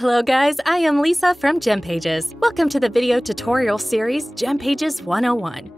Hello guys, I am Lisa from GemPages. Welcome to the video tutorial series GemPages 101.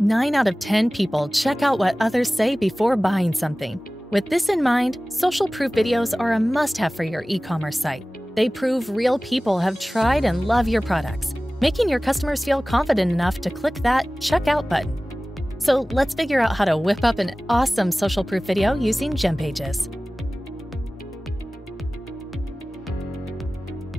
9 out of 10 people check out what others say before buying something. With this in mind, social proof videos are a must-have for your e-commerce site. They prove real people have tried and love your products, making your customers feel confident enough to click that checkout button. So let's figure out how to whip up an awesome social proof video using GemPages.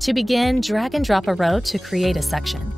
To begin, drag and drop a row to create a section.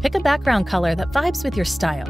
Pick a background color that vibes with your style.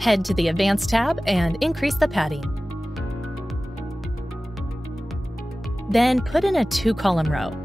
Head to the Advanced tab and increase the padding. Then put in a two-column row.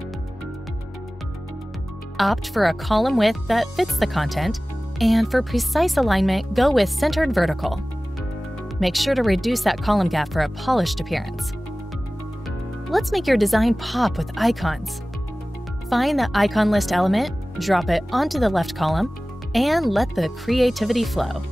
Opt for a column width that fits the content, and for precise alignment, go with centered vertical. Make sure to reduce that column gap for a polished appearance. Let's make your design pop with icons. Find the icon list element, drop it onto the left column, and let the creativity flow.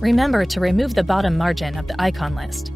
Remember to remove the bottom margin of the icon list.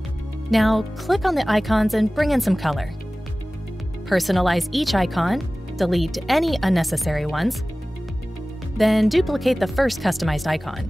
Now, click on the icons and bring in some color. Personalize each icon, delete any unnecessary ones, then duplicate the first customized icon.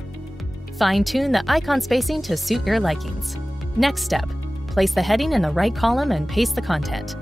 Fine-tune the icon spacing to suit your likings. Next step, place the heading in the right column and paste the content.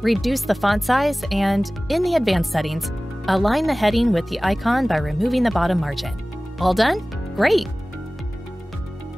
Reduce the font size and, in the advanced settings, align the heading with the icon by removing the bottom margin. All done? Great!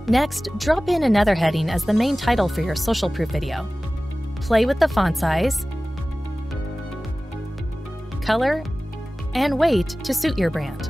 Next, drop in another heading as the main title for your social proof video. Play with the font size, color, and weight to suit your brand.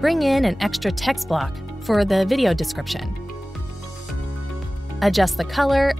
Bring in an extra text block for the video description. Adjust the color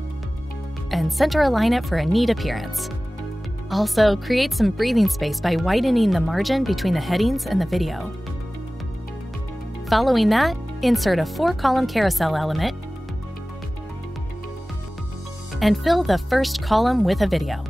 and center align it for a neat appearance. Also, create some breathing space by widening the margin between the headings and the video. Following that, insert a four-column carousel element and fill the first column with a video.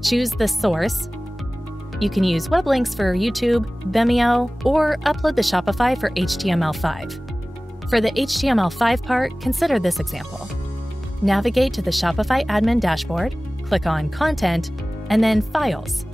Choose the source you can use web links for YouTube, Vimeo, or upload the Shopify for HTML5. For the HTML5 part, consider this example. Navigate to the Shopify admin dashboard, click on Content, and then Files.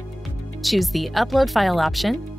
Choose the Upload File option,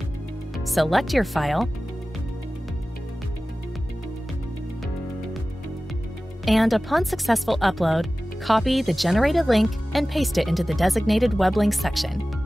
select your file, and upon successful upload, copy the generated link and paste it into the designated web links section.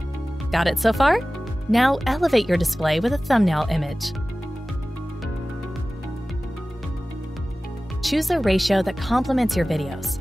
Got it so far? Now elevate your display with a thumbnail image. Choose a ratio that complements your videos.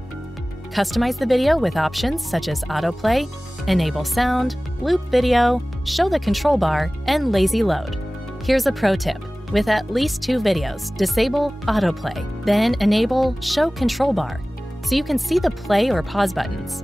Customize the video with options such as autoplay, enable sound, loop video, show the control bar, and lazy load. Here's a pro tip. With at least two videos, disable autoplay, then enable show control bar so you can see the play or pause buttons.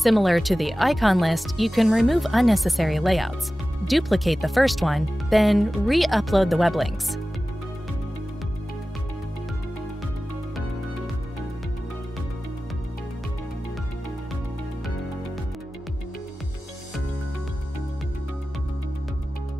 Similar to the icon list, you can remove unnecessary layouts, duplicate the first one, then re-upload the web links.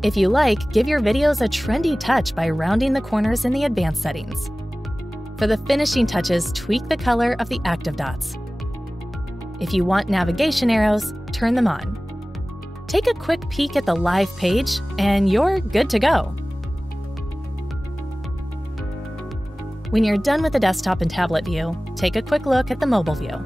If you like, give your videos a trendy touch by rounding the corners in the advanced settings. For the finishing touches, tweak the color of the active dots. If you want navigation arrows, turn them on. Take a quick peek at the live page, and you're good to go. When you're done with the desktop and tablet view, take a quick look at the mobile view.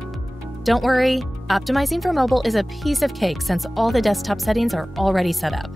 Don't worry, optimizing for mobile is a piece of cake since all the desktop settings are already set up.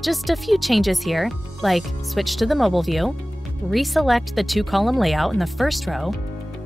Just a few changes here, like switch to the mobile view, reselect the two-column layout in the first row,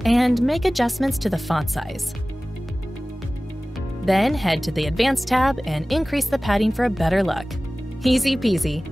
and make adjustments to the font size. Then head to the Advanced tab and increase the padding for a better look. Easy peasy.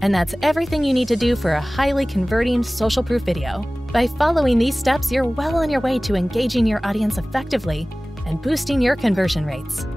And that's everything you need to do for a highly converting social proof video. By following these steps, you're well on your way to engaging your audience effectively and boosting your conversion rates.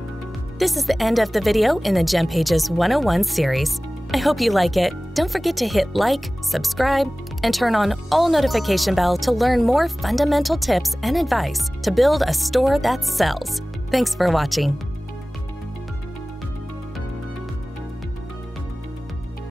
This is the end of the video in the GemPages 101 series. I hope you like it. Don't forget to hit like, subscribe, and turn on all notification bell to learn more fundamental tips and advice to build a store that sells. Thanks for watching.